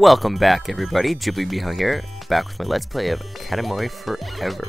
Welcome back everybody, Mehow here, back with my Let's Play of Katamari Forever.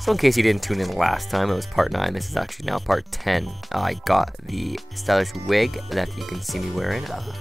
So in case you didn't tune in last time, it was part 9, this is actually now part 10. I got the stylish wig that you can see me wearing. Uh,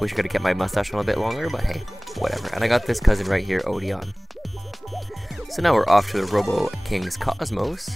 wish I could have kept my mustache on a bit longer, but hey, whatever. And I got this cousin right here, Odion. So now we're off to the Robo King's Cosmos.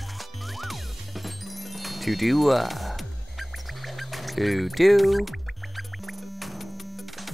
To do, uh... To do...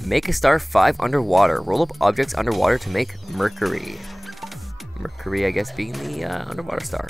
Make a star 5 underwater. Roll up objects underwater to make Mercury. Mercury, I guess, being the uh, underwater star.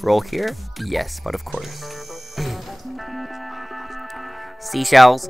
Roll here? Yes, but of course. Seashells.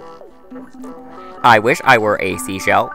I wish I were a seashell.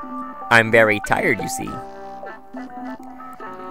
I'm very tired, you see.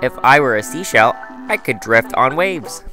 If I were a seashell, I could drift on waves.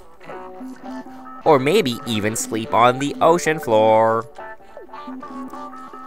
Or maybe even sleep on the ocean floor.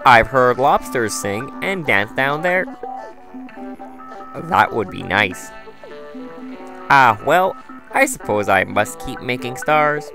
I've heard lobsters sing and dance down there. That would be nice. Ah, well, I suppose I must keep making stars.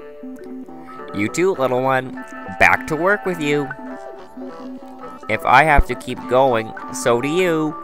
You too, little one. Back to work with you. If I have to keep going, so do you.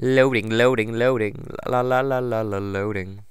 Loading, loading, loading. La la la la la loading.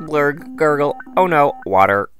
Blurg, gurgle, oh no, water.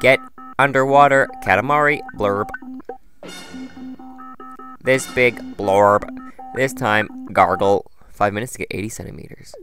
Get underwater, Katamari, blurb. This big blorb. This time, gargle. Five minutes to get 80 centimeters.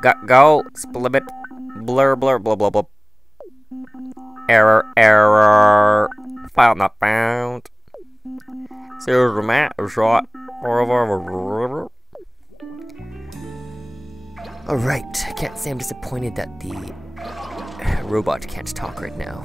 Go, go, splibbit, blur, blur, blah, blah, blah. Error, error. File not found. So, the mat shot. Alright, I can't say I'm disappointed that the robot can't talk right now.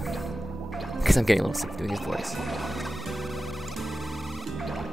Because I'm getting a little sick of doing his voice. And, uh,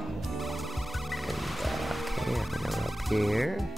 okay, I'm gonna up here.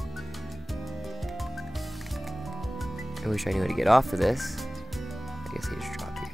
I wish I knew how to get off of this. I guess he just dropped you.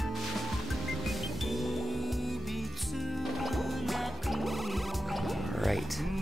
Alright.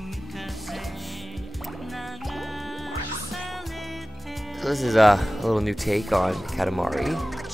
So this is a little new take on Katamari,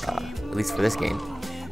uh, at least for this game.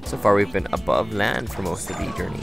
So far we've been above land for most of the journey.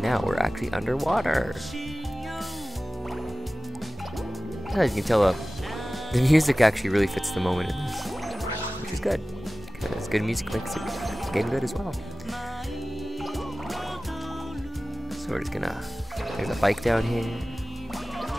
Now we're actually underwater. As you can tell, uh, the music actually really fits the moment in this, which is good. Because good music makes it game good as well. So we're just gonna, there's a bike down here,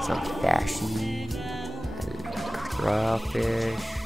some fashy, crawfish,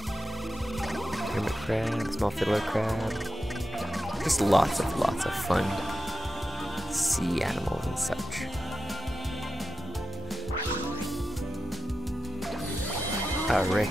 hermit crab, small fiddler crab. Just lots of lots of fun sea animals and such. Alright,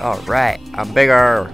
alright, I'm bigger!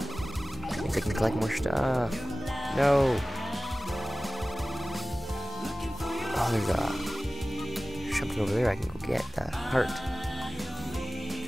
Means I can collect more stuff. No! Oh, there's a something over there I can go get. The heart.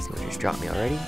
What just dropped me already?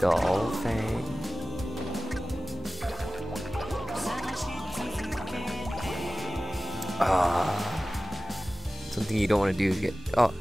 Dolphin. Ah. Something you don't want to do is get. Oh,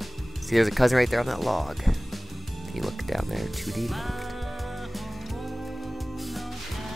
see, there's a cousin right there on that log. If you look down there, 2D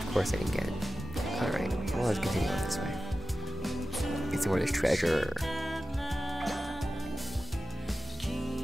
Of course, I didn't get it. Alright, well, let's continue on this way. Some more of this treasure.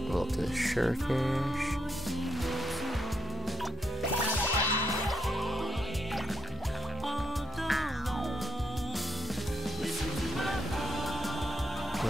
Roll up to the surefish.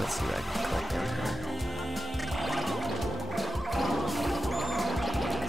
Let's see I can collect.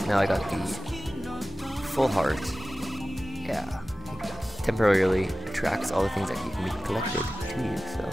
Now I got the full heart. Yeah. Temporarily attracts all the things that can be collected to you, so.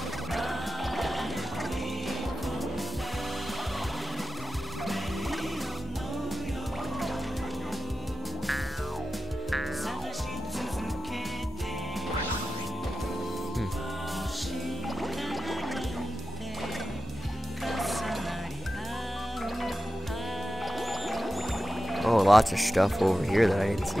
lots of stuff over here that I didn't see.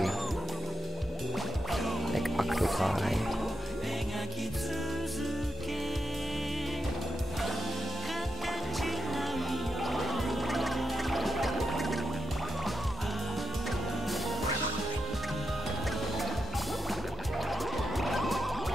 Like octopi.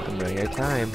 I'm running out of time.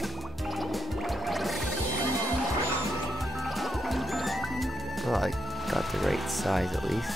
Well, I got the right size at least.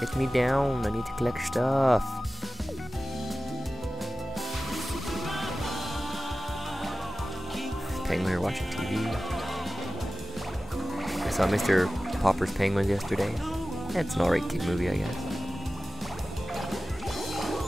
Get me down, I need to collect stuff. Penguin are watching TV. I saw Mr. Popper's Penguins yesterday. It's an alright kid movie, I guess.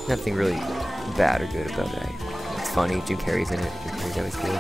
Nothing really bad or good about it. It's funny, Jim Carrey's in it. Jim Carrey's always good.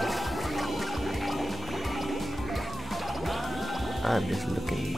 I'm just looking,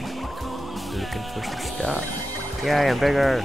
looking for some stuff. Yeah, I am bigger.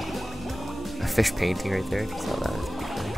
A fish painting right there. Saw that, that's pretty funny.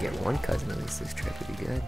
Get one cousin at least this trip would be good.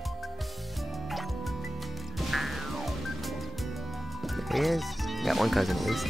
He is. Got one cousin at least.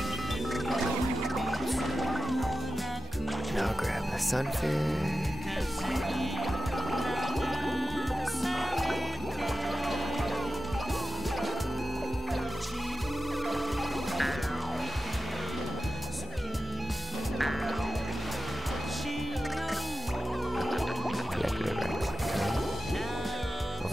Now grab the sunfish.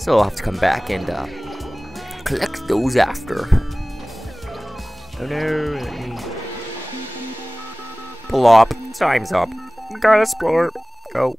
So I'll have to come back and uh, collect those after. Oh no! let me- Plop. Time's up. Gotta explore. Go.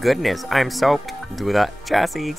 Goodness, I'm soaked. Do that chassis.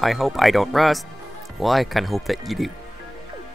I hope I don't rust. Well, I of hope that you do.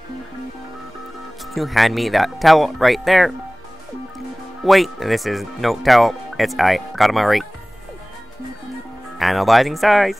Can you hand me that towel right there? Wait, this is no towel. It's I. Got him alright. Analyzing size.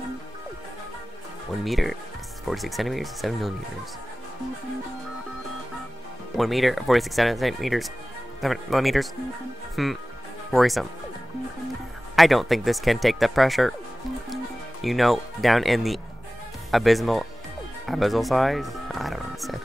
One meter. 46 centimeters. Seven millimeters. One meter. 46 centimeters. Seven millimeters. Hmm. Worrisome. I don't think this can take the pressure. You know, down in the abysmal, abyssal size? I don't know what said.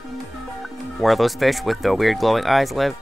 Where those fish with the weird glowing eyes live.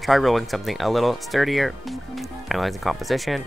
Try rolling something a little sturdier. Analyzing composition.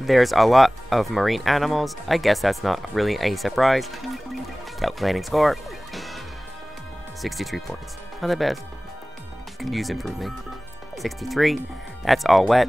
There's a lot of marine animals. I guess that's not really a surprise. Calculating score. 63 points. Not the best. Could use improvement. 63. That's all wet.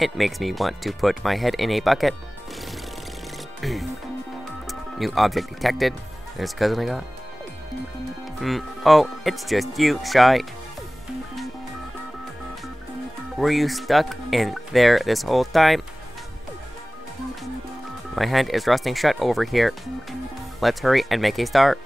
It makes me want to put my head in a bucket. New object detected. There's a cousin I got. Hmm. Oh, it's just you, Shy. Were you stuck in there this whole time? My hand is rusting shut over here. Let's hurry and make a start.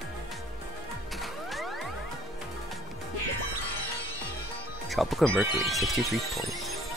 Tropical Mercury, 63 points.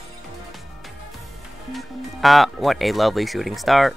Ah, what a lovely shooting star.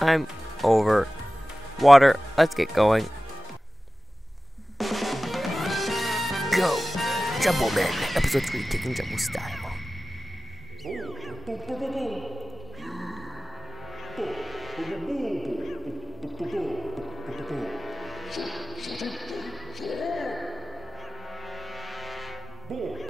I'm over water. Let's get going. Go! Jumbo Man, episode 3, taking Jumbo style.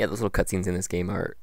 Yeah, those little cutscenes in this game are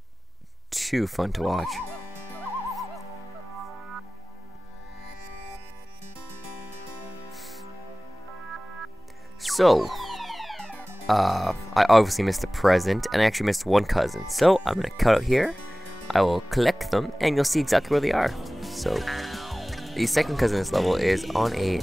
too fun to watch. So, uh, I obviously missed the present, and I actually missed one cousin. So, I'm gonna cut out here. I will collect them and you'll see exactly where they are. So the second cousin in this level is on a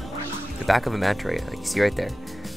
the back of a manta ray, like you see right there.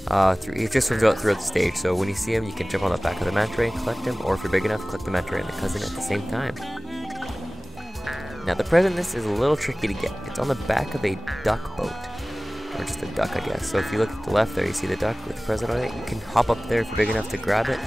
Uh, through, it just swims out throughout the stage, so when you see him, you can jump on the back of the manta ray and collect him, or if you're big enough, collect the manta ray and the cousin at the same time. Now the present this is a little tricky to get. It's on the back of a duck boat. Or just a duck, I guess. So if you look at the left there, you see the duck with the present on it. You can hop up there if you're big enough to grab it.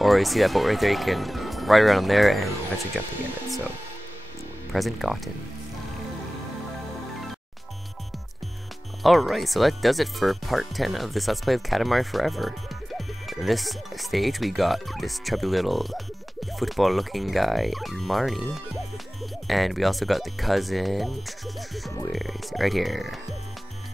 Or you see that boat right there, you can ride around there and eventually jump and get it. So, present gotten. Alright, so that does it for part 10 of this Let's Play of Katamari Forever. This stage, we got this chubby little football looking guy, Marnie. And we also got the cousin, where is it? Right here,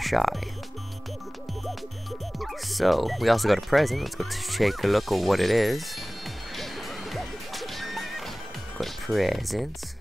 Shy. So, we also got a present. Let's go take a look at what it is. Got a present.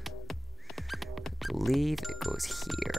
I believe it goes here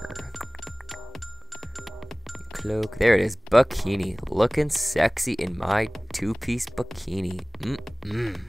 cloak. There it is. Bikini. Looking sexy in my two-piece bikini. Mm-mm.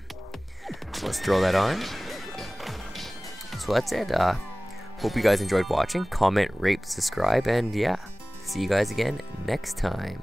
Let's throw that on. So that's it. Uh, hope you guys enjoyed watching. Comment, rate, subscribe, and yeah. See you guys again next time.